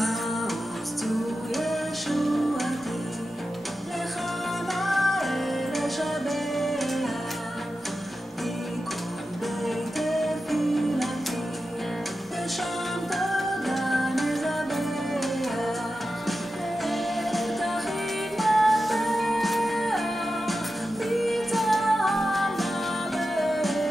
my